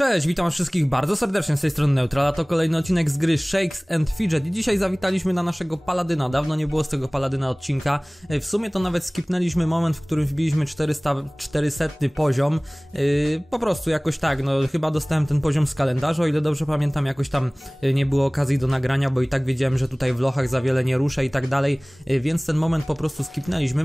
Cześć, witam wszystkich bardzo serdecznie z tej strony Neutrala, to kolejny odcinek z gry Shakes and Fidget. I dzisiaj zawitaliśmy na naszego Paladyna, dawno nie było z tego Paladyna odcinka, w sumie to nawet skipnęliśmy moment, w którym wbiliśmy 400, 400 poziom, yy, po prostu jakoś tak, no chyba dostałem ten poziom z kalendarza, o ile dobrze pamiętam, jakoś tam yy, nie było okazji do nagrania, bo i tak wiedziałem, że tutaj w lochach za wiele nie ruszę i tak dalej, więc ten moment po prostu skipnęliśmy,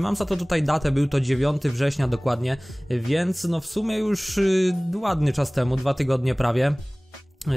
mam za to tutaj datę, był to 9 września dokładnie, więc no w sumie już yy, ładny czas temu, dwa tygodnie prawie.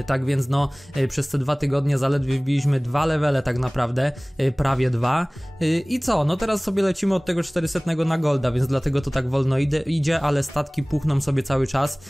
Tak więc no, e, przez te dwa tygodnie zaledwie wbiliśmy dwa levele tak naprawdę, e, prawie dwa. E, I co? No teraz sobie lecimy od tego 400 na golda, więc dlatego to tak wolno idzie, ale statki puchną sobie cały czas.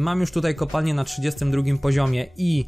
Mam już tutaj kopalnię na 32 poziomie i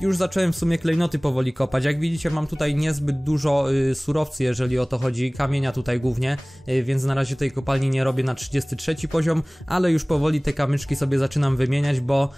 już zacząłem w sumie klejnoty powoli kopać. Jak widzicie mam tutaj niezbyt dużo surowcy, jeżeli o to chodzi, kamienia tutaj głównie, więc na razie tej kopalni nie robię na 33 poziom, ale już powoli te kamyczki sobie zaczynam wymieniać, bo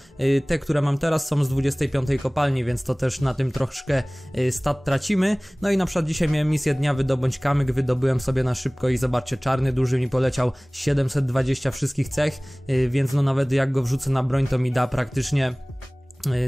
te, które mam teraz są z 25 kopalni, więc to też na tym troszkę y, stat tracimy. No i na przykład dzisiaj miałem misję dnia wydobądź kamyk, wydobyłem sobie na szybko i zobaczcie, czarny duży mi poleciał 720 wszystkich cech, y, więc no nawet jak go wrzucę na broń to mi da praktycznie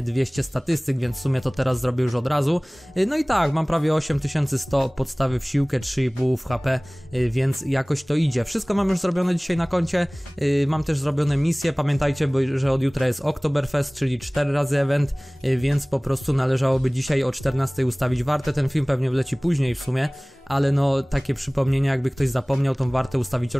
200 statystyk, więc w sumie to teraz zrobię już od razu. Y, no i tak, mam prawie 8100 podstawy w siłkę, 3,5 w HP, y, więc jakoś to idzie. Wszystko mam już zrobione dzisiaj na koncie. Y, mam też zrobione misje. Pamiętajcie, bo, że od jutra jest Oktoberfest, czyli 4 razy event, więc po prostu należałoby dzisiaj o 14 ustawić wartę. Ten film pewnie wleci później w sumie, ale no takie przypomnienie, jakby ktoś zapomniał, tą wartę ustawić o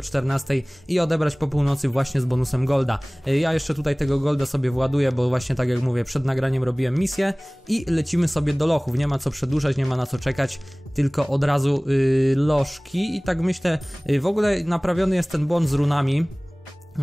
14 i odebrać po północy właśnie z bonusem Golda. Ja jeszcze tutaj tego Golda sobie właduję, bo właśnie tak jak mówię, przed nagraniem robiłem misję i lecimy sobie do lochów. Nie ma co przedłużać, nie ma na co czekać, tylko od razu yy, lożki i tak myślę, yy, w ogóle naprawiony jest ten błąd z runami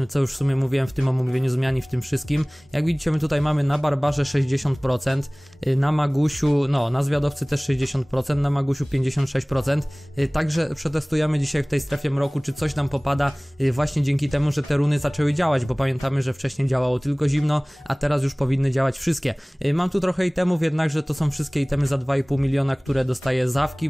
co już w sumie mówiłem w tym omówieniu zmian i w tym wszystkim. Jak widzicie, my tutaj mamy na Barbarze 60%, y, na Magusiu, no, na Zwiadowcy też 60%, na Magusiu 56%. Y, także przetestujemy dzisiaj w tej strefie mroku, czy coś nam popada y, właśnie dzięki temu, że te runy zaczęły działać, bo pamiętamy, że wcześniej działało tylko zimno, a teraz już powinny działać wszystkie. Mam tu trochę itemów, jednakże to są wszystkie itemy za 2,5 miliona, które dostaję zawki,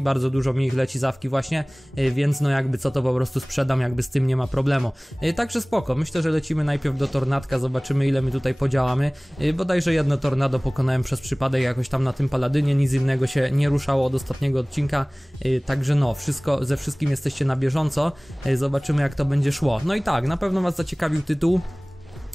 bardzo dużo mi ich leci zawki właśnie, więc no jakby co to po prostu sprzedam, jakby z tym nie ma problemu. Także spoko, myślę, że lecimy najpierw do tornadka, zobaczymy ile my tutaj podziałamy. Yy, bodajże jedno tornado pokonałem przez przypadek jakoś tam na tym paladynie, nic innego się nie ruszało od ostatniego odcinka, yy, także no, wszystko, ze wszystkim jesteście na bieżąco, yy, zobaczymy jak to będzie szło. No i tak, na pewno Was zaciekawił tytuł,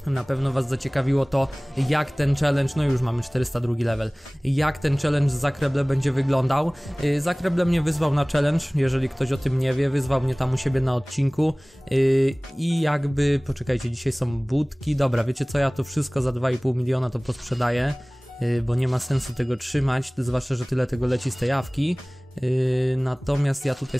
na pewno Was zaciekawiło to, jak ten challenge, no już mamy 402 level, jak ten challenge z Zakreble będzie wyglądał. Y, Zakreble mnie wyzwał na challenge, jeżeli ktoś o tym nie wie, wyzwał mnie tam u siebie na odcinku y, i jakby, poczekajcie, dzisiaj są budki, dobra, wiecie co, ja to wszystko za 2,5 miliona to posprzedaję, y, bo nie ma sensu tego trzymać, zwłaszcza, że tyle tego leci z tej jawki. Yy, natomiast ja tutaj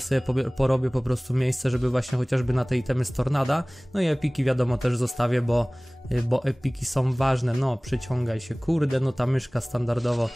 sobie porobię po prostu miejsce, żeby właśnie chociażby na te itemy z Tornada, no i epiki wiadomo też zostawię, bo, yy, bo epiki są ważne, no przyciągaj się, kurde, no ta myszka standardowo.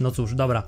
No cóż, dobra,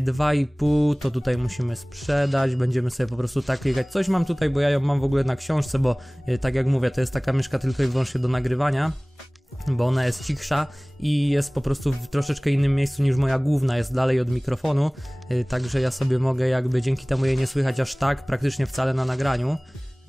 2,5 yy, to tutaj musimy sprzedać, będziemy sobie po prostu tak klikać. Coś mam tutaj, bo ja ją mam w ogóle na książce, bo tak jak mówię, to jest taka myszka tylko i wyłącznie do nagrywania bo ona jest cichsza i jest po prostu w troszeczkę innym miejscu niż moja główna, jest dalej od mikrofonu, yy, także ja sobie mogę jakby dzięki temu jej nie słychać aż tak, praktycznie wcale na nagraniu.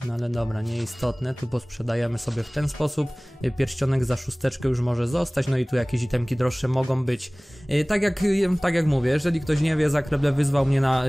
No ale dobra, nieistotne, tu posprzedajemy sobie w ten sposób, y, pierścionek za szósteczkę już może zostać, no i tu jakieś itemki droższe mogą być. Y, tak jak, y, tak jak mówię, jeżeli ktoś nie wie, Zakreble wyzwał mnie na,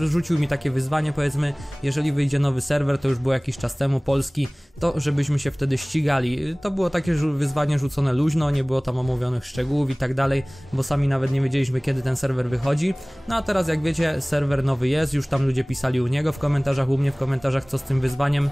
rzucił mi takie wyzwanie, powiedzmy, jeżeli wyjdzie nowy serwer, to już było jakiś czas temu, polski, to żebyśmy się wtedy ścigali. To było takie wyzwanie rzucone luźno, nie było tam omówionych szczegółów i tak dalej, bo sami nawet nie wiedzieliśmy, kiedy ten serwer wychodzi. No a teraz, jak wiecie, serwer nowy jest, już tam ludzie pisali u niego w komentarzach, u mnie w komentarzach, co z tym wyzwaniem.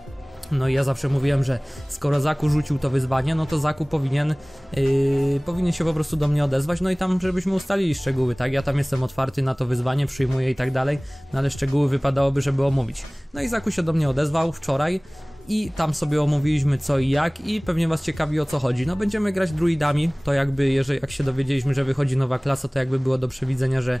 No i ja zawsze mówiłem, że skoro Zaku rzucił to wyzwanie, no to Zaku powinien, yy, powinien się po prostu do mnie odezwać, no i tam żebyśmy ustalili szczegóły, tak? Ja tam jestem otwarty na to wyzwanie, przyjmuję i tak dalej, no ale szczegóły wypadałoby, żeby omówić. No i Zaku się do mnie odezwał wczoraj, i tam sobie omówiliśmy co i jak i pewnie was ciekawi o co chodzi. No będziemy grać druidami, to jakby jeżeli jak się dowiedzieliśmy, że wychodzi nowa klasa, to jakby było do przewidzenia, że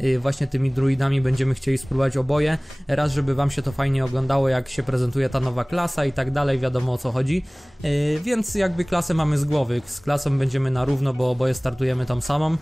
y, właśnie tymi druidami będziemy chcieli spróbować oboje. Raz, żeby wam się to fajnie oglądało, jak się prezentuje ta nowa klasa i tak dalej, wiadomo o co chodzi. Y, więc jakby klasę mamy z głowy, z klasą będziemy na równo, bo oboje startujemy tą samą.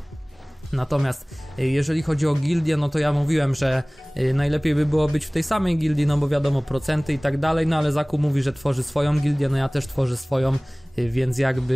Natomiast y, jeżeli chodzi o gildię, no to ja mówiłem, że y, najlepiej by było być w tej samej gildii, no bo wiadomo procenty i tak dalej, no ale Zaku mówi, że tworzy swoją gildię, no ja też tworzę swoją, y, więc jakby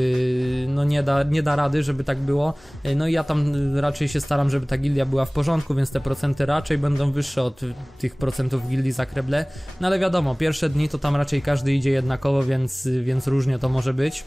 no nie da, nie da rady, żeby tak było. No i ja tam raczej się staram, żeby ta gildia była w porządku, więc te procenty raczej będą wyższe od tych procentów gildii Zakreble. No ale wiadomo, pierwsze dni to tam raczej każdy idzie jednakowo, więc, więc różnie to może być.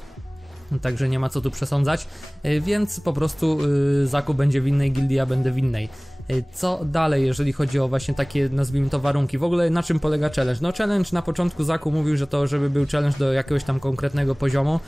Także nie ma co tu przesądzać, y, więc po prostu y, zakup będzie w innej gildii, ja będę w innej. Y, co dalej, jeżeli chodzi o właśnie takie, nazwijmy to, warunki? W ogóle na czym polega challenge? No challenge na początku Zaku mówił, że to, żeby był challenge do jakiegoś tam konkretnego poziomu.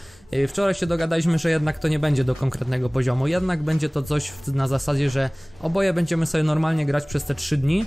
Wczoraj się dogadaliśmy, że jednak to nie będzie do konkretnego poziomu, jednak będzie to coś na zasadzie, że oboje będziemy sobie normalnie grać przez te 3 dni,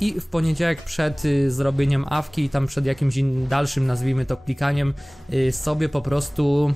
i w poniedziałek przed y, zrobieniem awki i tam przed jakimś dalszym, nazwijmy to, klikaniem y, sobie po prostu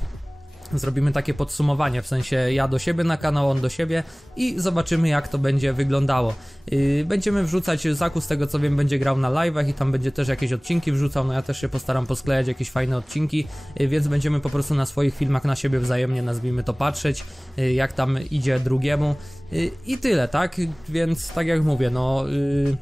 zrobimy takie podsumowanie, w sensie ja do siebie na kanał, on do siebie i zobaczymy jak to będzie wyglądało. Yy, będziemy wrzucać, Zaku z tego co wiem będzie grał na live'ach i tam będzie też jakieś odcinki wrzucał, no ja też się postaram posklejać jakieś fajne odcinki, yy, więc będziemy po prostu na swoich filmach na siebie wzajemnie, nazwijmy to, patrzeć, yy, jak tam idzie drugiemu yy, i tyle, tak? Więc tak jak mówię, no... Yy,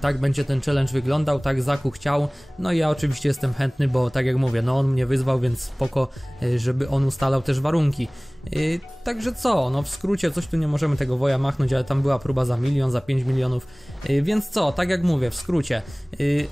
tak będzie ten challenge wyglądał, tak Zaku chciał, no i ja oczywiście jestem chętny, bo tak jak mówię, no on mnie wyzwał, więc spoko, y, żeby on ustalał też warunki. Yy, także co, no w skrócie coś tu nie możemy tego woja machnąć, ale tam była próba za milion, za 5 milionów, yy, więc co, tak jak mówię, w skrócie,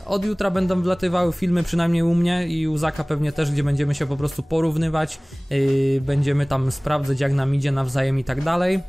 od jutra będą wlatywały filmy przynajmniej u mnie i u Zaka pewnie też, gdzie będziemy się po prostu porównywać, będziemy tam sprawdzać jak nam idzie nawzajem i tak dalej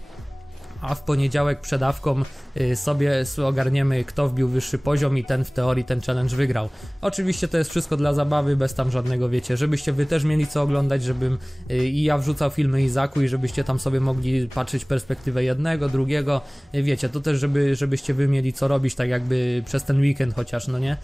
a w poniedziałek przed awką y, sobie ogarniemy kto wbił wyższy poziom i ten w teorii ten challenge wygrał. Oczywiście to jest wszystko dla zabawy, bez tam żadnego wiecie, żebyście wy też mieli co oglądać, żebym y, i ja wrzucał filmy Izaku i żebyście tam sobie mogli patrzeć perspektywę jednego, drugiego, y, wiecie, to też żeby, żebyście wy mieli co robić tak jakby przez ten weekend chociaż, no nie?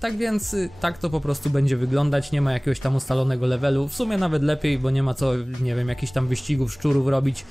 Tak więc tak to po prostu będzie wyglądać, nie ma jakiegoś tam ustalonego levelu, w sumie nawet lepiej, bo nie ma co, nie wiem, jakichś tam wyścigów szczurów robić,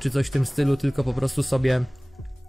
czy coś w tym stylu, tylko po prostu sobie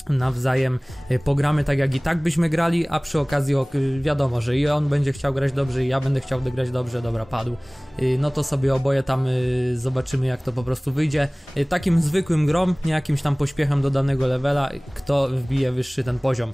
nawzajem pogramy tak jak i tak byśmy grali, a przy okazji wiadomo, że i on będzie chciał grać dobrze i ja będę chciał grać dobrze, dobra, padł. No to sobie oboje tam zobaczymy jak to po prostu wyjdzie. Takim zwykłym grom, nie jakimś tam pośpiechem do danego levela, kto wbije wyższy ten poziom.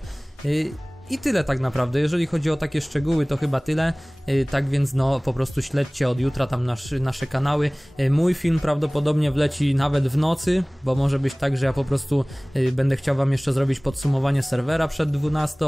I tyle tak naprawdę, jeżeli chodzi o takie szczegóły to chyba tyle, y, tak więc no po prostu śledźcie od jutra tam nasz, nasze kanały. Y, mój film prawdopodobnie wleci nawet w nocy, bo może być tak, że ja po prostu y, będę chciał wam jeszcze zrobić podsumowanie serwera przed 12,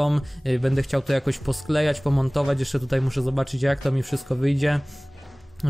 będę chciał to jakoś posklejać, pomontować, jeszcze tutaj muszę zobaczyć jak to mi wszystko wyjdzie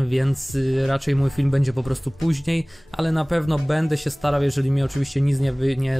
więc y, raczej mój film będzie po prostu później, ale na pewno będę się starał, jeżeli mi oczywiście nic nie, wy, nie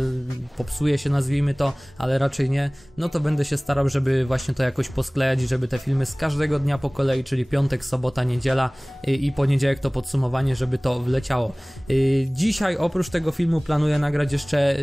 popsuje się, nazwijmy to, ale raczej nie, no to będę się starał, żeby właśnie to jakoś posklejać i żeby te filmy z każdego dnia po kolei, czyli piątek, sobota, niedziela y, i poniedziałek to podsumowanie, żeby to wleciało. Y, dzisiaj oprócz tego filmu planuję nagrać jeszcze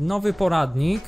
nowy poradnik,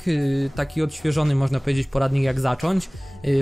taki odświeżony można powiedzieć poradnik jak zacząć.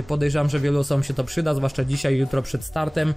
Podejrzewam, że wielu osobom się to przyda, zwłaszcza dzisiaj, jutro przed startem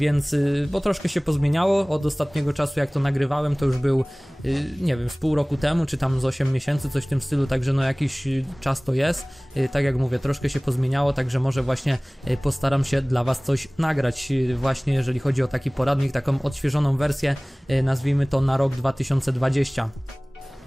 więc, y, bo troszkę się pozmieniało od ostatniego czasu, jak to nagrywałem, to już był, y, nie wiem, z pół roku temu, czy tam z 8 miesięcy, coś w tym stylu, także no jakiś czas to jest. Y, tak jak mówię, troszkę się pozmieniało, także może właśnie postaram się dla Was coś nagrać, właśnie jeżeli chodzi o taki poradnik, taką odświeżoną wersję, nazwijmy to na rok 2020.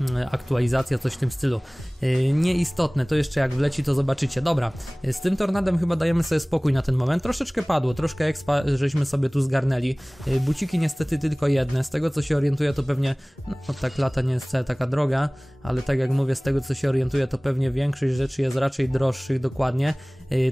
Mm, aktualizacja, coś w tym stylu. Y, nieistotne, to jeszcze jak wleci, to zobaczycie. Dobra, z tym tornadem chyba dajemy sobie spokój na ten moment. Troszeczkę padło, troszkę expa żeśmy sobie tu zgarnęli. Y, buciki niestety tylko jedne. Z tego co się orientuję, to pewnie, no tak lata nie jest wcale taka droga, ale tak jak mówię, z tego co się orientuję, to pewnie większość rzeczy jest raczej droższych dokładnie.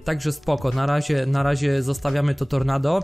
Także spoko, na razie, na razie zostawiamy to tornado.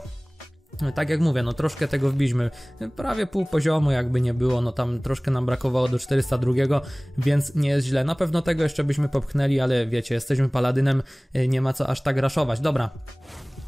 Tak jak mówię, no troszkę tego wbiliśmy, prawie pół poziomu jakby nie było, no tam troszkę nam brakowało do 402, więc nie jest źle. Na pewno tego jeszcze byśmy popchnęli, ale wiecie, jesteśmy paladynem, y, nie ma co aż tak raszować. Dobra,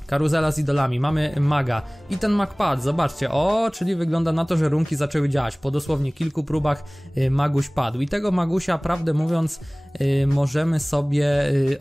Karuzela z idolami, mamy maga i ten mag padł, zobaczcie, o, czyli wygląda na to, że runki zaczęły działać. Po dosłownie kilku próbach y, maguś padł i tego magusia, prawdę mówiąc, y, możemy sobie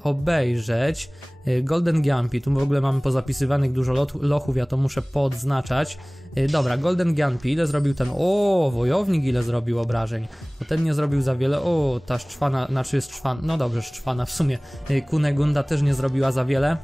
obejrzeć. Y, Golden Gampi, tu w ogóle mamy pozapisywanych dużo lochów, ja to muszę podznaczać. Y, dobra, Golden Gampi, ile zrobił ten? O, wojownik ile zrobił obrażeń. Bo ten nie zrobił za wiele. O, ta szczwana, znaczy jest szczwan, no dobrze, szczwana w sumie. Y, Kunegunda też nie zrobiła za wiele.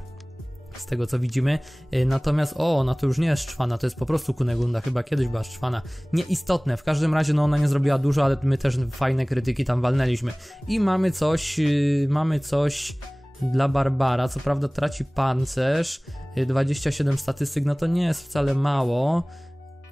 z tego co widzimy. Natomiast, o, ona to już nie jest szczwana, to jest po prostu Kunegunda, chyba kiedyś była szczwana. Nieistotne, w każdym razie, no ona nie zrobiła dużo, ale my też fajne krytyki tam walnęliśmy. I mamy coś, yy, mamy coś dla Barbara, co prawda traci pancerz, yy, 27 statystyk, no to nie jest wcale mało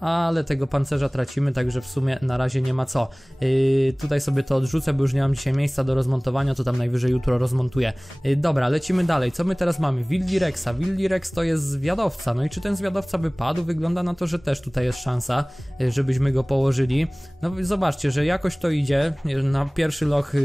ale tego pancerza tracimy, także w sumie na razie nie ma co. Yy, tutaj sobie to odrzucę, bo już nie mam dzisiaj miejsca do rozmontowania, to tam najwyżej jutro rozmontuję. Yy, dobra, lecimy dalej. Co my teraz mamy? Wildirexa. Wildirex to jest zwiadowca, no i czy ten zwiadowca by padł? Wygląda na to, że też tutaj jest szansa, yy, żebyśmy go położyli. No zobaczcie, że jakoś to idzie, na pierwszy loch yy,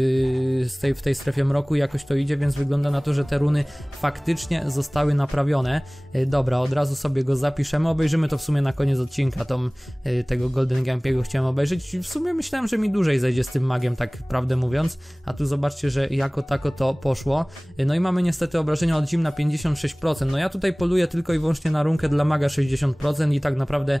z tej, w tej strefie mroku jakoś to idzie, więc wygląda na to, że te runy faktycznie zostały naprawione. Yy, dobra, od razu sobie go zapiszemy, obejrzymy to w sumie na koniec odcinka odcinka tą, y, tego Golden Gampiego chciałem obejrzeć. W sumie myślałem, że mi dłużej zejdzie z tym magiem, tak prawdę mówiąc. A tu zobaczcie, że jako tako to poszło. Y, no i mamy niestety obrażenia od zim na 56%. No ja tutaj poluję tylko i wyłącznie na runkę dla maga 60% i tak naprawdę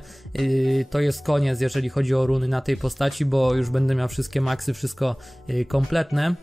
yy, to jest koniec, jeżeli chodzi o runy na tej postaci, bo już będę miał wszystkie maksy, wszystko yy, kompletne.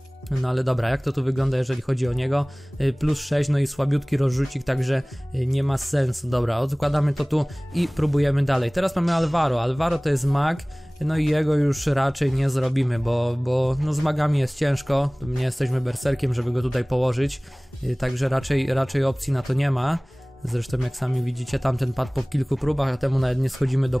No ale dobra, jak to tu wygląda, jeżeli chodzi o niego? Y, plus 6, no i słabiutki rozrzucik, także y, nie ma sensu. Dobra, odkładamy to tu i próbujemy dalej. Teraz mamy Alvaro. Alvaro to jest mag, no i jego już raczej nie zrobimy, bo, bo no z magami jest ciężko. Nie jesteśmy berserkiem, żeby go tutaj położyć, y, także raczej, raczej opcji na to nie ma. Zresztą jak sami widzicie, tamten padł po kilku próbach, a temu nawet nie schodzimy do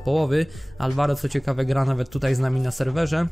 połowy. Alvaro co ciekawe gra nawet tutaj z nami na serwerze.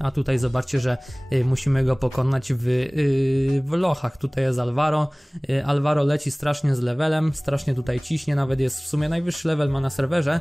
A tutaj zobaczcie, że y, musimy go pokonać w, y, w lochach. Tutaj jest Alvaro. Y, Alvaro leci strasznie z levelem, strasznie tutaj ciśnie, nawet jest w sumie najwyższy level ma na serwerze,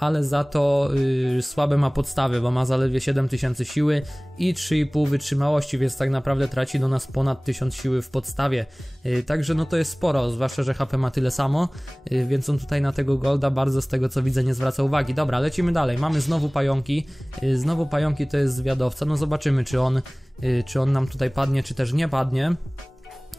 ale za to słabe ma podstawy, bo ma zaledwie 7000 siły i 3,5 wytrzymałości, więc tak naprawdę traci do nas ponad 1000 siły w podstawie. Także no to jest sporo, zwłaszcza, że HP ma tyle samo, więc on tutaj na tego golda bardzo z tego co widzę nie zwraca uwagi. Dobra, lecimy dalej. Mamy znowu pająki. Znowu pająki to jest no zobaczymy, czy on, y, czy on nam tutaj padnie, czy też nie padnie.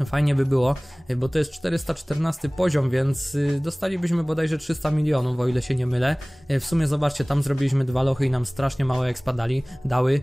Fajnie by było, y, bo to jest 414 poziom, więc y, dostalibyśmy bodajże 300 milionów, o ile się nie mylę. W sumie zobaczcie, tam zrobiliśmy dwa lochy i nam strasznie mało ekspadali, dały.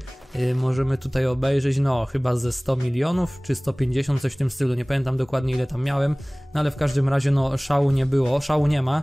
Możemy tutaj obejrzeć, no chyba ze 100 milionów, czy 150, coś w tym stylu, nie pamiętam dokładnie ile tam miałem, no ale w każdym razie no szału nie było, szału nie ma.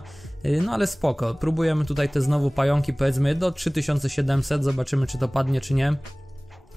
No ale spoko, próbujemy tutaj te znowu pająki powiedzmy do 3700, zobaczymy czy to padnie czy nie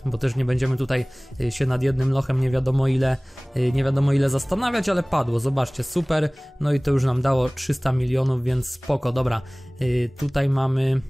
bo też nie będziemy tutaj y, się nad jednym lochem nie wiadomo ile, y, nie wiadomo ile zastanawiać, ale padło, zobaczcie, super, no i to już nam dało 300 milionów, więc spoko, dobra, y, tutaj mamy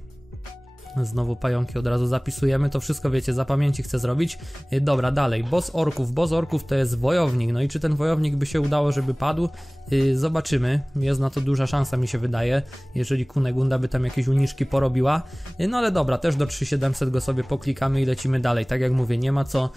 Znowu pająki od razu zapisujemy, to wszystko wiecie, za pamięci chcę zrobić. Y, dobra, dalej, boss orków. Boss orków to jest wojownik, no i czy ten wojownik by się udało, żeby padł? Yy, zobaczymy, jest na to duża szansa mi się wydaje, jeżeli Kunegunda by tam jakieś uniszki porobiła. Yy, no ale dobra, też do 3700 go sobie poklikamy i lecimy dalej. Tak jak mówię, nie ma co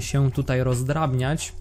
się tutaj rozdrabniać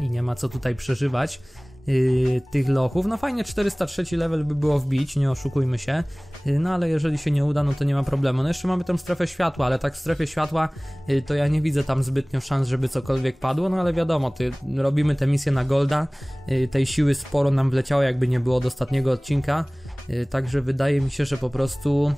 i nie ma co tutaj przeżywać yy, tych lochów. No fajnie 403 level by było wbić, nie oszukujmy się. Yy, no ale jeżeli się nie uda, no to nie ma problemu. No jeszcze mamy tę strefę światła, ale tak w strefie światła yy, to ja nie widzę tam zbytnio szans, żeby cokolwiek padło, no ale wiadomo, ty, robimy tę misję na Golda, yy, tej siły sporo nam wleciało, jakby nie było do ostatniego odcinka. Yy, także wydaje mi się, że po prostu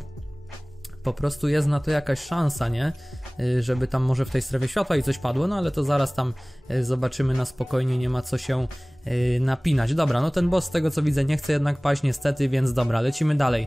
po prostu jest na to jakaś szansa, nie? Y, żeby tam może w tej strefie światła i coś padło, no ale to zaraz tam y, zobaczymy na spokojnie, nie ma co się y, napinać. Dobra, no ten boss z tego co widzę nie chce jednak paść niestety, więc dobra, lecimy dalej.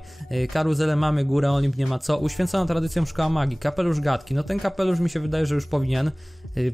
Karuzelę mamy, górę Olimp nie ma co. Uświęcona tradycją szkoła magii, kapelusz gadki. No ten kapelusz mi się wydaje, że już powinien,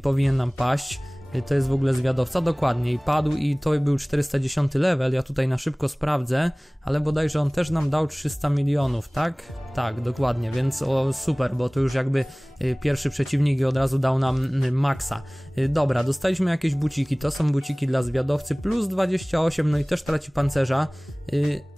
powinien nam paść. Y, to jest w ogóle zwiadowca, dokładnie, i padł i to był 410 level, ja tutaj na szybko sprawdzę, ale bodajże on też nam dał 300 milionów, tak? Tak, dokładnie, więc o super, bo to już jakby y, pierwszy przeciwnik i od razu dał nam y, maksa. Dobra, dostaliśmy jakieś buciki, to są buciki dla zwiadowcy, plus 28, no i też traci pancerza,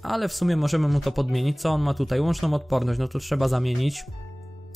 ale w sumie możemy mu to podmienić, co on ma tutaj? Łączną odporność, no to trzeba zamienić.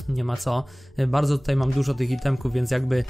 Nie ma co. Bardzo tutaj mam dużo tych itemków, więc jakby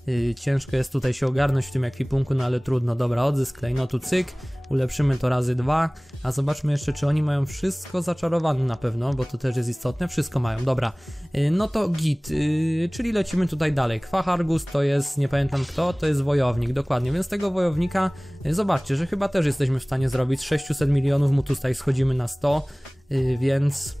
ciężko jest tutaj się ogarnąć w tym ekwipunku, no ale trudno. Dobra, odzysk klejnotu, cyk, ulepszymy to razy dwa, a zobaczmy jeszcze, czy oni mają wszystko zaczarowane na pewno, bo to też jest istotne, wszystko mają, dobra. Yy, no to git, yy, czyli lecimy tutaj dalej. Kwachargus to jest, nie pamiętam kto, to jest wojownik, dokładnie, więc tego wojownika, zobaczcie, że chyba też jesteśmy w stanie zrobić, 600 milionów mu tutaj schodzimy na 100, yy, więc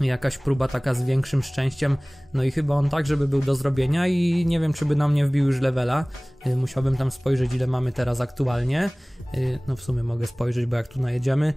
jakaś próba taka z większym szczęściem, no i chyba on tak, żeby był do zrobienia i nie wiem, czy by nam nie wbił już levela, y, musiałbym tam spojrzeć, ile mamy teraz aktualnie, y, no w sumie mogę spojrzeć, bo jak tu najedziemy,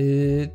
y,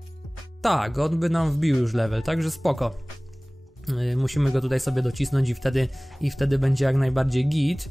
tak, on by nam wbił już level, także spoko. Musimy go tutaj sobie docisnąć i wtedy, i wtedy będzie jak najbardziej git.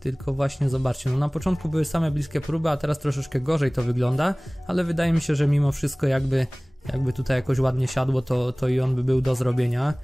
Tylko właśnie zobaczcie, no na początku były same bliskie próby, a teraz troszeczkę gorzej to wygląda, ale wydaje mi się, że mimo wszystko jakby, jakby tutaj jakoś ładnie siadło, to, to i on by był do zrobienia.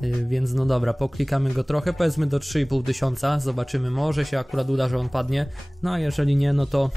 Yy, więc no dobra, poklikamy go trochę, powiedzmy do 3,5 tysiąca, zobaczymy, może się akurat uda, że on padnie, no a jeżeli nie, no to,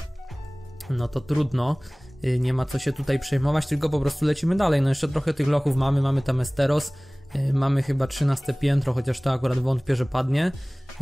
no to trudno. Yy, nie ma co się tutaj przejmować, tylko po prostu lecimy dalej. No jeszcze trochę tych lochów mamy, mamy tam Esteros, yy, mamy chyba 13 piętro, chociaż to akurat wątpię, że padnie.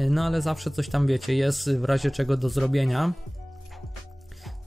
No ale zawsze coś tam wiecie, jest w razie czego do zrobienia.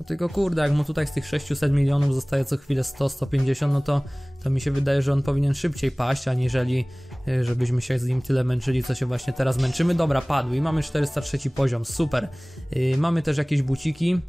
No tylko kurde, jak mu tutaj z tych 600 milionów zostaje co chwilę 100-150, no to, to mi się wydaje, że on powinien szybciej paść, aniżeli e, żebyśmy się z nim tyle męczyli, co się właśnie teraz męczymy. Dobra, padł i mamy 403 poziom, super. Yy, mamy też jakieś buciki.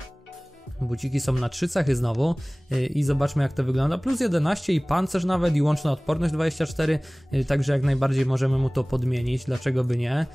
Buciki są na trzy cechy znowu yy, i zobaczmy jak to wygląda. Plus 11 i pancerz nawet i łączna odporność 24, yy, także jak najbardziej możemy mu to podmienić, dlaczego by nie.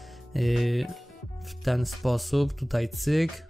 W ten sposób. Tutaj cyk.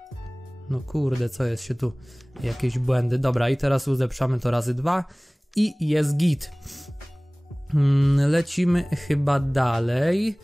No kurde, co jest się tu? Jakieś błędy. Dobra, i teraz ulepszamy to razy dwa i jest git. Hmm, lecimy chyba dalej.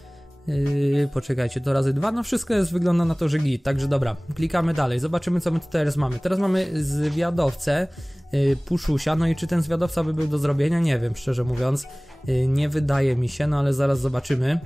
Yy, poczekajcie, to razy dwa. No wszystko jest, wygląda na to, że git. Także dobra, klikamy dalej. Zobaczymy, co my tu teraz mamy. Teraz mamy zwiadowcę yy, Puszusia. No i czy ten zwiadowca by był do zrobienia? Nie wiem, szczerze mówiąc. Yy, nie wydaje mi się, no ale zaraz zobaczymy.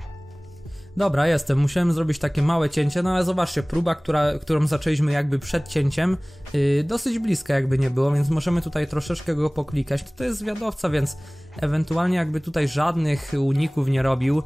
Dobra, jestem. Musiałem zrobić takie małe cięcie, no ale zobaczcie, próba, która, którą zaczęliśmy jakby przed cięciem, yy, dosyć bliska jakby nie było, więc możemy tutaj troszeczkę go poklikać. To, to jest zwiadowca, więc ewentualnie jakby tutaj żadnych uników nie robił,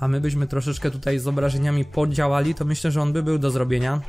a my byśmy troszeczkę tutaj z obrażeniami podziałali, to myślę, że on by był do zrobienia.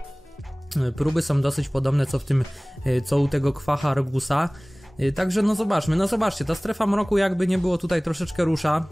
Yy, próby są dosyć podobne co w tym, yy, co u tego kwacha Argusa. Yy, także no zobaczmy, no zobaczcie, ta strefa mroku jakby nie było tutaj troszeczkę rusza,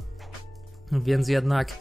więc jednak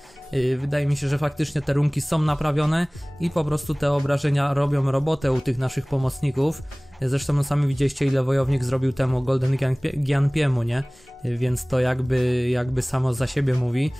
wydaje mi się, że faktycznie te runki są naprawione i po prostu te obrażenia robią robotę u tych naszych pomocników. Zresztą no sami widzieliście ile wojownik zrobił temu Golden Gianpiemu, nie? Więc to jakby, jakby samo za siebie mówi,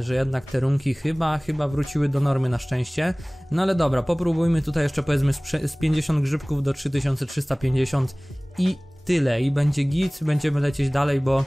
że jednak te runki chyba, chyba wróciły do normy na szczęście. No ale dobra, popróbujmy tutaj jeszcze powiedzmy z 50 grzybków do 3350 i tyle. I będzie git, będziemy lecieć dalej, bo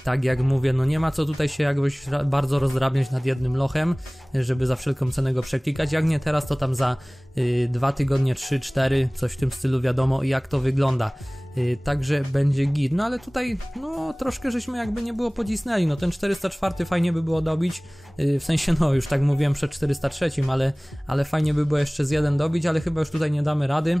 tak jak mówię, no nie ma co tutaj się jakoś bardzo rozdrabniać nad jednym lochem, żeby za wszelką cenę go przeklikać. Jak nie teraz, to tam za y, dwa tygodnie, 3-4, coś w tym stylu wiadomo jak to wygląda. Y, także będzie git. No ale tutaj, no troszkę żeśmy jakby nie było pocisnęli. No ten 404 fajnie by było dobić, y, w sensie, no już tak mówiłem przed 403, ale, ale fajnie by było jeszcze z jeden dobić, ale chyba już tutaj nie damy rady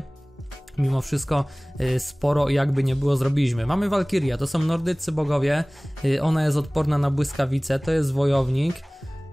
mimo wszystko y, sporo jakby nie było zrobiliśmy. Mamy Walkiria, to są nordycy bogowie, y, ona jest odporna na błyskawice, to jest wojownik,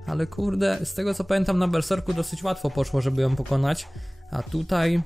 ale kurde, z tego co pamiętam na Berserku dosyć łatwo poszło, żeby ją pokonać, a tutaj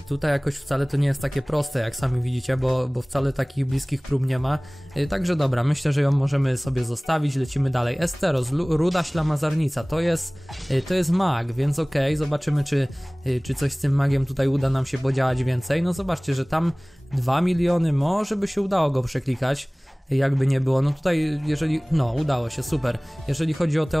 Tutaj jakoś wcale to nie jest takie proste, jak sami widzicie, bo, bo wcale takich bliskich prób nie ma. Y, także dobra, myślę, że ją możemy sobie zostawić, lecimy dalej. Esteros, ruda ślamazarnica, to jest, y, to jest mag, więc okej, okay, zobaczymy czy, y, czy coś z tym magiem tutaj uda nam się podziałać więcej. No zobaczcie, że tam 2 miliony, może by się udało go przeklikać jakby nie było. No tutaj, jeżeli. No, udało się, super. Jeżeli chodzi o te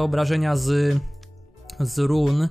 obrażenia z, z run,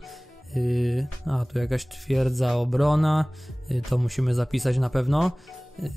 a, tu jakaś twierdza obrona. Yy, to musimy zapisać na pewno.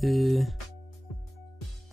Yy,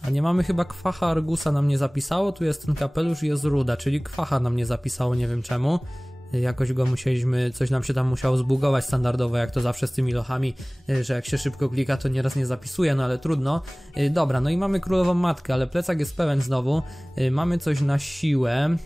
a nie mamy chyba kwacha Argusa nam nie zapisało. Tu jest ten kapelusz i jest ruda, czyli kwacha nam nie zapisało, nie wiem czemu. Jakoś go musieliśmy, coś nam się tam musiało zbugować standardowo, jak to zawsze z tymi lochami, że jak się szybko klika, to nieraz nie zapisuje, no ale trudno. Dobra, no i mamy królową matkę, ale plecak jest pełen znowu. Mamy coś na siłę.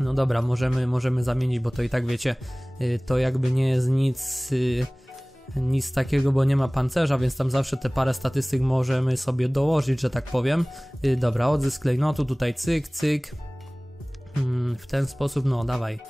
No dobra, możemy, możemy zamienić, bo to i tak wiecie, y, to jakby nie jest nic, y, nic takiego, bo nie ma pancerza, więc tam zawsze te parę statystyk możemy sobie dołożyć, że tak powiem. Y, dobra, odzysk klejnotu, tutaj cyk, cyk. Mm, w ten sposób, no dawaj,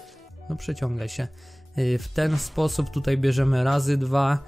no przeciągaj się. W ten sposób tutaj bierzemy razy dwa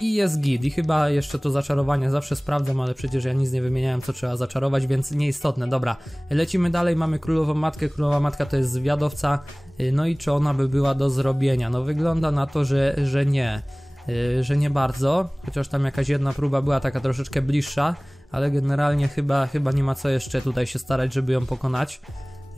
i jest git. I chyba jeszcze to zaczarowanie zawsze sprawdzam, ale przecież ja nic nie wymieniałem, co trzeba zaczarować, więc nieistotne. Dobra, lecimy dalej. Mamy królową matkę. Królowa matka to jest zwiadowca. Y, no i czy ona by była do zrobienia? No wygląda na to, że, że nie. Y, że nie bardzo, chociaż tam jakaś jedna próba była taka troszeczkę bliższa, ale generalnie chyba, chyba nie ma co jeszcze tutaj się starać, żeby ją pokonać,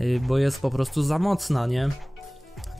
y, bo jest po prostu za mocna, nie?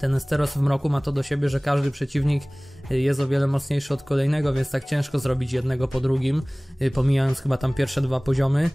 Ten Esteros w mroku ma to do siebie, że każdy przeciwnik y, jest o wiele mocniejszy od kolejnego, więc tak ciężko zrobić jednego po drugim, y, pomijając chyba tam pierwsze dwa poziomy.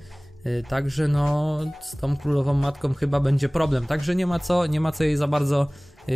Y, Także no, z tą królową matką chyba będzie problem. Także nie ma co, nie ma co jej za bardzo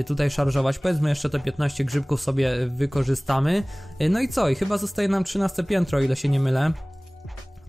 tutaj szarżować. Powiedzmy jeszcze te 15 grzybków sobie wykorzystamy. No i co? I chyba zostaje nam 13 piętro, o ile się nie mylę.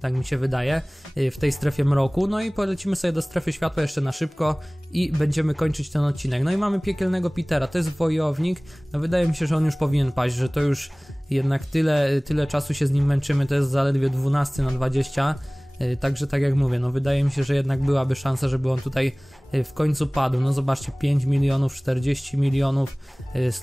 Tak mi się wydaje, y, w tej strefie mroku. No i polecimy sobie do strefy światła jeszcze na szybko i będziemy kończyć ten odcinek. No i mamy piekielnego Petera, to jest wojownik. No wydaje mi się, że on już powinien paść, że to już jednak tyle, tyle czasu się z nim męczymy, to jest zaledwie 12 na 20. Y, Także tak jak mówię, no wydaje mi się, że jednak byłaby szansa, żeby on tutaj y, w końcu padł. No zobaczcie, 5 milionów, 40 milionów y, z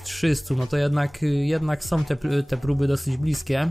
300, no to jednak, y, jednak są te, te próby dosyć bliskie,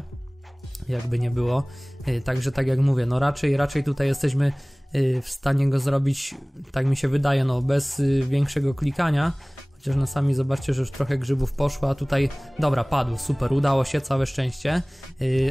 jakby nie było. Y, Także tak jak mówię, no raczej, raczej tutaj jesteśmy y, w stanie go zrobić, tak mi się wydaje, no bez y, większego klikania. Chociaż na sami zobaczcie, że już trochę grzybów poszło, a tutaj, dobra, padł, super, udało się, całe szczęście.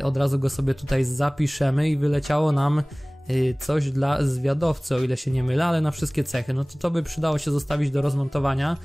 Od razu go sobie tutaj zapiszemy i wyleciało nam coś dla zwiadowcy, o ile się nie mylę, ale na wszystkie cechy. No to to by przydało się zostawić do rozmontowania,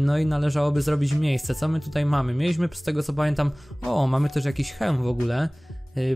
no i należałoby zrobić miejsce. Co my tutaj mamy? Mieliśmy z tego co pamiętam, o, mamy też jakiś hełm w ogóle,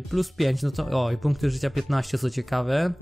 plus 5, no to, o, i punkty życia 15, co ciekawe.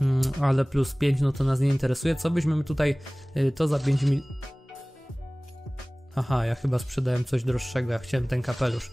Mm, ale plus 5 no to nas nie interesuje. Co byśmy tutaj y, to za 5 mil... Aha, ja chyba sprzedałem coś droższego, ja chciałem ten kapelusz.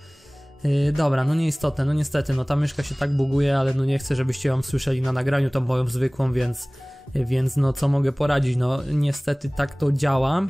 Yy, dobra, no nieistotne, no niestety, no ta myszka się tak buguje, ale no nie chcę, żebyście ją słyszeli na nagraniu, tą moją zwykłą, więc, więc no co mogę poradzić, no niestety tak to działa.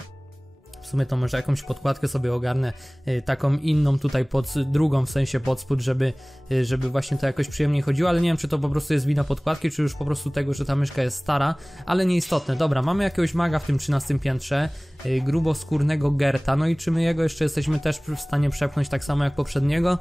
W sumie to może jakąś podkładkę sobie ogarnę, y, taką inną tutaj pod drugą, w sensie pod spód, żeby, y, żeby właśnie to jakoś przyjemniej chodziło, ale nie wiem, czy to po prostu jest wina podkładki, czy już po prostu tego, że ta myszka jest stara, ale nieistotne. Dobra, mamy jakiegoś maga w tym 13 piętrze, y, gruboskórnego Gerta, no i czy my jego jeszcze jesteśmy też w stanie przepchnąć tak samo jak poprzedniego,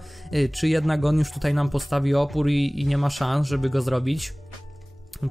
czy jednak on już tutaj nam postawi opór i, i nie ma szans, żeby go zrobić.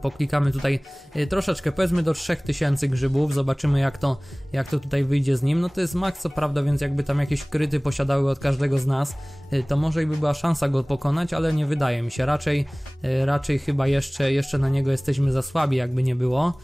Poklikamy tutaj y, troszeczkę, powiedzmy do 3000 grzybów, zobaczymy jak to, jak to tutaj wyjdzie z nim. No to jest max, co prawda, więc jakby tam jakieś kryty posiadały od każdego z nas, y, to może by była szansa go pokonać, ale nie wydaje mi się. Raczej, y, raczej chyba jeszcze, jeszcze na niego jesteśmy za słabi, jakby nie było.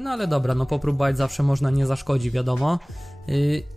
No ale dobra, no popróbować zawsze można, nie zaszkodzi, wiadomo.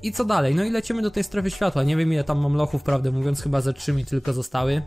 I co dalej? No i lecimy do tej strefy światła. Nie wiem ile tam mam lochów, prawdę mówiąc, chyba ze 3 mi tylko zostały.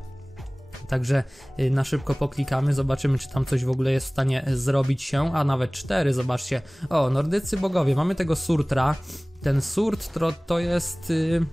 Także y, na szybko poklikamy, zobaczymy, czy tam coś w ogóle jest w stanie zrobić się, a nawet cztery, zobaczcie. O, nordycy bogowie, mamy tego surtra. Ten surt to, to jest. y,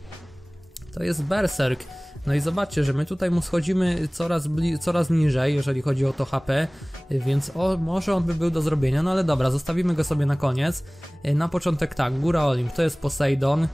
To jest berserk. No i zobaczcie, że my tutaj mu schodzimy coraz, coraz niżej, jeżeli chodzi o to HP, y, więc o, może on by był do zrobienia, no ale dobra, zostawimy go sobie na koniec. Y, Na początek tak, Góra Olimp to jest Poseidon.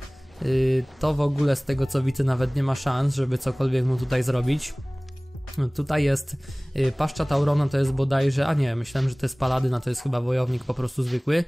Y, To w ogóle z tego co widzę nawet nie ma szans, żeby cokolwiek mu tutaj zrobić. Tutaj jest y, paszcza Taurona, to jest bodajże, a nie, myślałem, że to jest Paladyna, to jest chyba wojownik po prostu zwykły.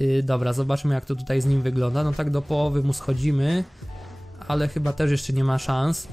Y, dobra, zobaczmy jak to tutaj z nim wygląda. No tak do połowy mu schodzimy, ale chyba też jeszcze nie ma szans.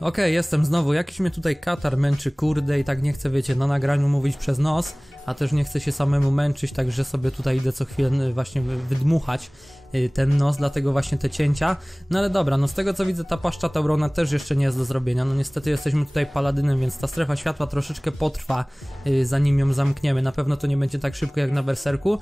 Okej, jestem znowu. Jakiś mnie tutaj katar męczy, kurde, i tak nie chcę, wiecie, na nagraniu mówić przez nos, a też nie chcę się samemu męczyć, także sobie tutaj idę co chwilę y, właśnie wy- wydmuchać y, ten nos, dlatego właśnie te cięcia. No ale dobra, no z tego co widzę, ta paszcza Taurona też jeszcze nie jest do zrobienia. No niestety jesteśmy tutaj paladynem, więc ta strefa światła troszeczkę potrwa, y, zanim ją zamkniemy. Na pewno to nie będzie tak szybko jak na Berserku.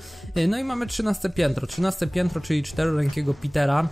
No i mamy 13 piętro. 13 piętro, czyli czterorękiego Petera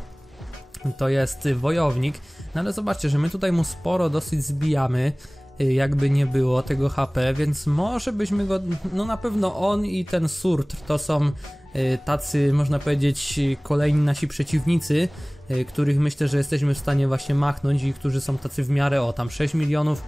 to jest wojownik. No ale zobaczcie, że my tutaj mu sporo dosyć zbijamy, y, jakby nie było tego HP, więc może byśmy go, no na pewno on i ten Surtr to są y, tacy, można powiedzieć, kolejni nasi przeciwnicy, y, których myślę, że jesteśmy w stanie właśnie machnąć i którzy są tacy w miarę, o tam 6 milionów,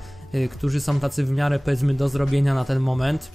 którzy są tacy w miarę powiedzmy do zrobienia na ten moment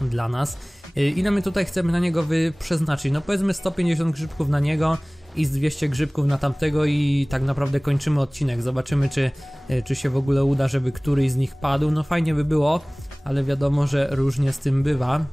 dla nas. Y, Ile my tutaj chcemy na niego przeznaczyć? No powiedzmy 150 grzybków na niego i z 200 grzybków na tamtego i tak naprawdę kończymy odcinek. Zobaczymy czy, y, czy się w ogóle uda, żeby któryś z nich padł. No fajnie by było, ale wiadomo, że różnie z tym bywa.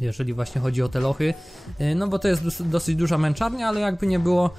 Jeżeli właśnie chodzi o te lochy, Y, no bo to jest dos- dosyć duża męczarnia, ale jakby nie było,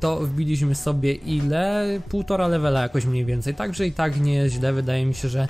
to wbiliśmy sobie ile? Półtora levela jakoś mniej więcej, także i tak nie jest źle, wydaje mi się, że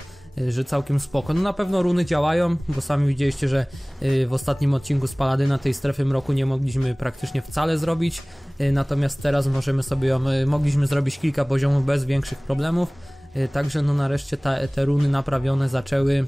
że całkiem spoko. No na pewno runy działają, bo sami widzieliście, że y, w ostatnim odcinku z Paladyna tej strefy mroku nie mogliśmy praktycznie wcale zrobić, y, natomiast teraz możemy sobie ją, y, mogliśmy zrobić kilka poziomów bez większych problemów. y, także no nareszcie ta, te runy naprawione zaczęły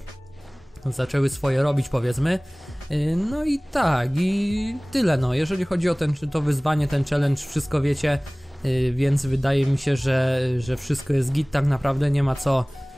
zaczęły swoje robić powiedzmy. Y, No i tak, i tyle no, jeżeli chodzi o ten, to wyzwanie, ten challenge, wszystko wiecie, y, więc wydaje mi się, że, że wszystko jest git, tak naprawdę nie ma co y,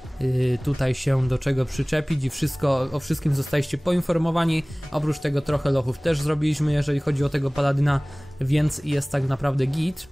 tutaj się do czego przyczepić i wszystko, o wszystkim zostaliście poinformowani, oprócz tego trochę lochów też zrobiliśmy, jeżeli chodzi o tego paladyna, więc jest tak naprawdę git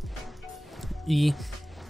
i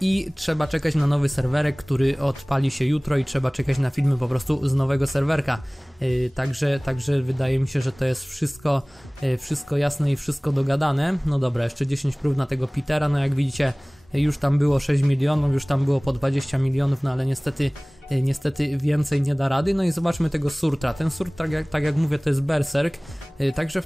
i trzeba czekać na nowy serwerek, który odpali się jutro i trzeba czekać na filmy po prostu z nowego serwerka. Yy, także, także wydaje mi się, że to jest wszystko, yy, wszystko jasne i wszystko dogadane. No dobra, jeszcze 10 prób na tego Petera, no jak widzicie już tam było 6 milionów, już tam było po 20 milionów, no ale niestety, yy, niestety więcej nie da rady. No i zobaczmy tego Surtra. Ten Surt, tak jak, tak jak mówię, to jest Berserk, yy, także w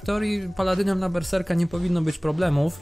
teorii paladynem na Berserka nie powinno być problemów.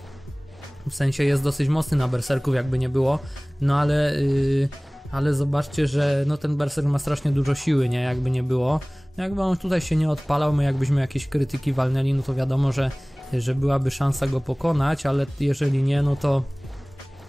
W sensie jest dosyć mocny na berserków, jakby nie było. No ale, yy, ale zobaczcie, że no ten berserk ma strasznie dużo siły, nie? Jakby nie było. No jakby on tutaj się nie odpalał, my jakbyśmy jakieś krytyki walnęli, no to wiadomo, że, że byłaby szansa go pokonać, ale jeżeli nie, no to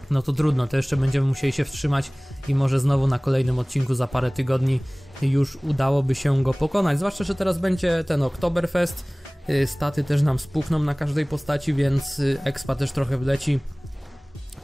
no to trudno, to jeszcze będziemy musieli się wstrzymać i może znowu na kolejnym odcinku za parę tygodni już udałoby się go pokonać. Zwłaszcza, że teraz będzie ten Oktoberfest, y, staty też nam spuchną na każdej postaci, więc y, expa też trochę wleci.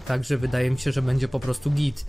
Także wydaje mi się, że będzie po prostu git.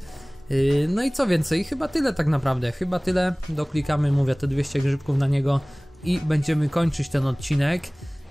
Y, No i co więcej, chyba tyle tak naprawdę, chyba tyle. Doklikamy, mówię, te 200 grzybków na niego i będziemy kończyć ten odcinek.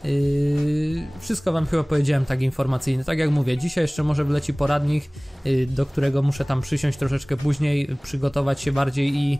Yy, wszystko Wam chyba powiedziałem tak informacyjnie. Tak jak mówię, dzisiaj jeszcze może wleci poradnik, yy, do którego muszę tam przysiąść troszeczkę później, przygotować się bardziej i,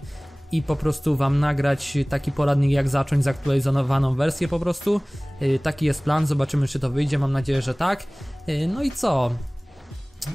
i po prostu Wam nagrać taki poradnik, jak zacząć zaktualizowaną wersję po prostu. Yy, taki jest plan, zobaczymy czy to wyjdzie, mam nadzieję, że tak. Yy, no i co?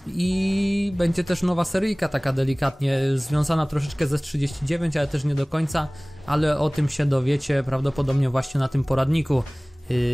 I będzie też nowa seryjka, taka delikatnie związana troszeczkę ze 39, ale też nie do końca, ale o tym się dowiecie prawdopodobnie właśnie na tym poradniku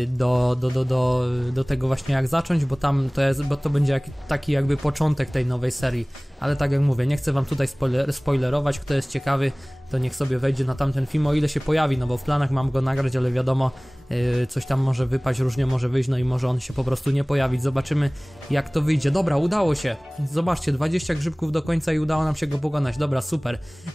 do, do, do, do, do tego właśnie jak zacząć, bo tam to jest, bo to będzie jak, taki jakby początek tej nowej serii, ale tak jak mówię, nie chcę wam tutaj spoiler, spoilerować, kto jest ciekawy, to niech sobie wejdzie na tamten film, o ile się pojawi, no bo w planach mam go nagrać, ale wiadomo, yy, coś tam może wypaść, różnie może wyjść, no i może on się po prostu nie pojawić, zobaczymy jak to wyjdzie. Dobra, udało się, zobaczcie, 20 grzybków do końca i udało nam się go pokonać, dobra, super.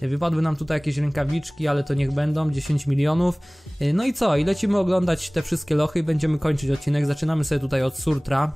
Wypadły nam tutaj jakieś rękawiczki, ale to niech będą, 10 milionów. Yy, No i co, i lecimy oglądać te wszystkie lochy i będziemy kończyć odcinek, zaczynamy sobie tutaj od Surtra.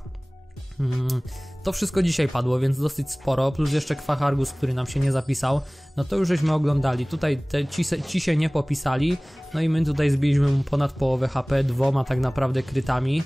Mm, To wszystko dzisiaj padło, więc dosyć sporo, plus jeszcze Kwachargus, który nam się nie zapisał, no to już żeśmy oglądali. Tutaj te, ci, ci się nie popisali, no i my tutaj zbiliśmy mu ponad połowę HP dwoma tak naprawdę krytami,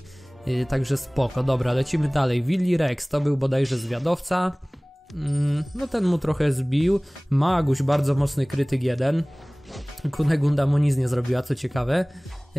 yy, także spoko. Dobra, lecimy dalej. Willy Rex to był bodajże zwiadowca, Mm, no ten mu trochę zbił. Maguś, bardzo mocny krytyk jeden. Kunegunda mu nic nie zrobiła, co ciekawe.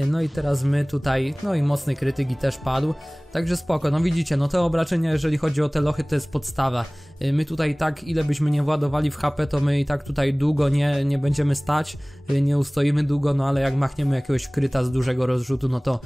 No i teraz my tutaj, no i mocny krytyk i też padł. Także spoko, no widzicie, no te obrażenia, jeżeli chodzi o te lochy, to jest podstawa. Y, My tutaj tak, ile byśmy nie władowali w HP, to my i tak tutaj długo nie, nie będziemy stać, y, nie ustoimy długo, no ale jak machniemy jakiegoś kryta z dużego rozrzutu, no to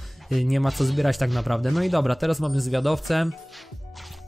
nie ma co zbierać tak naprawdę. No i dobra, teraz mamy zwiadowcę.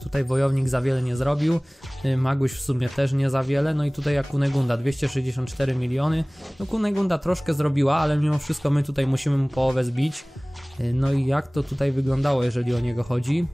Tutaj wojownik za wiele nie zrobił, y, Maguś w sumie też nie za wiele, no i tutaj jak Kunegunda 264 miliony. No Kunegunda troszkę zrobiła, ale mimo wszystko my tutaj musimy mu połowę zbić. Y, No i jak to tutaj wyglądało, jeżeli o niego chodzi?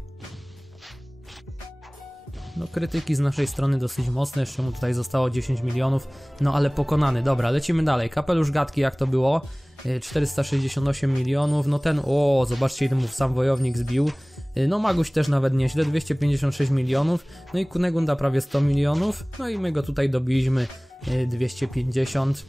No krytyki z naszej strony dosyć mocne, jeszcze mu tutaj zostało 10 milionów, no ale pokonany. Dobra, lecimy dalej. Kapelusz gadki jak to było? Y, 468 milionów, no ten, o, zobaczcie ile mu sam wojownik zbił. Y, No Maguś też nawet nieźle, 256 milionów, no i Kunegunda prawie 100 milionów, no i my go tutaj dobiliśmy y, 250.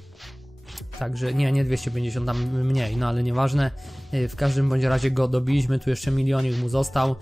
Także nie, nie 250, tam mniej, no ale nieważne. Y, W każdym bądź razie go dobiliśmy, tu jeszcze milionik mu został.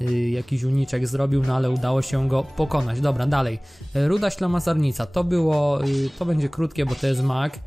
Y, Jakiś uniczek zrobił, no ale udało się go pokonać. Dobra, dalej. Y, Ruda ślamazarnica, to było, y, to będzie krótkie, bo to jest mag.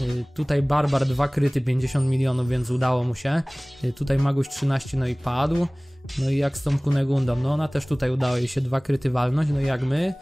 Y, Tutaj Barbar 2 kryty 50 milionów, więc udało mu się. Y, Tutaj Maguś 13, no i padł. No i jak z tą Kunegundą, no ona też tutaj udało jej się dwa kryty no i jak my.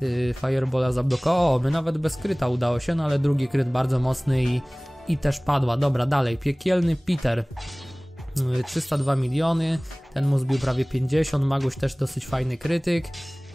Yy, Firebola zablokował, o, my nawet bez kryta udało się, no ale drugi kryt bardzo mocny i, i też padła. Dobra, dalej, piekielny Peter. Yy, 302 miliony, ten mu zbił prawie 50, Maguś też dosyć fajny krytyk.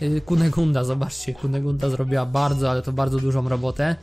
Yy, Kunegunda, zobaczcie, Kunegunda zrobiła bardzo, ale to bardzo dużą robotę.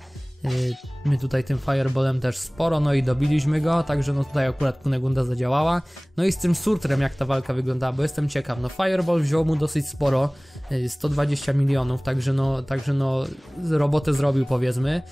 Yy, My tutaj tym fireballem też sporo, no i dobiliśmy go, także no tutaj akurat Kunegunda zadziałała. No i z tym Surtrem jak ta walka wyglądała, bo jestem ciekaw, no fireball wziął mu dosyć sporo, yy, 120 milionów, także no, także no robotę zrobił powiedzmy.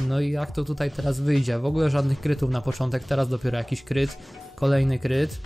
No i jak to tutaj teraz wyjdzie? W ogóle żadnych krytów na początek, teraz dopiero jakiś kryt, kolejny kryt,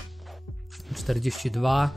42,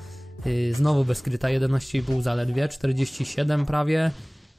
yy, znowu bez kryta 11,5 zaledwie, 47 prawie,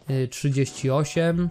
yy, 38,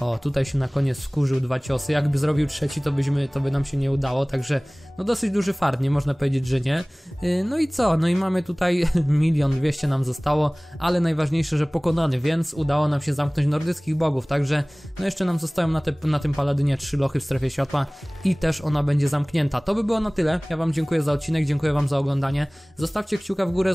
o, tutaj się na koniec skurzył dwa ciosy. Jakby zrobił trzeci, to byśmy, to by nam się nie udało, także no dosyć duży fart, nie można powiedzieć, że nie. Yy, No i co? No i mamy tutaj milion dwieście nam zostało, ale najważniejsze, że pokonany, więc udało nam się zamknąć nordyckich bogów, także no jeszcze nam zostają na, te, na tym paladynie trzy lochy w strefie światła i też ona będzie zamknięta. To by było na tyle. Ja wam dziękuję za odcinek, dziękuję wam za oglądanie. Zostawcie kciuka w górę,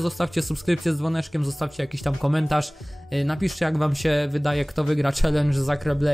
zostawcie subskrypcję z dzwoneczkiem, zostawcie jakiś tam komentarz. Yy, Napiszcie jak wam się wydaje, kto wygra challenge,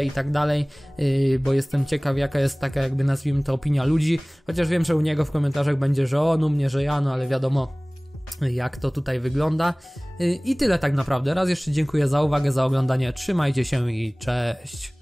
i tak dalej, yy, bo jestem ciekaw jaka jest taka jakby nazwijmy to opinia ludzi, chociaż wiem, że u niego w komentarzach będzie, że on, u mnie, że ja, no ale wiadomo jak to tutaj wygląda. Yy, I tyle tak naprawdę. Raz jeszcze dziękuję za uwagę, za oglądanie. Trzymajcie się i cześć.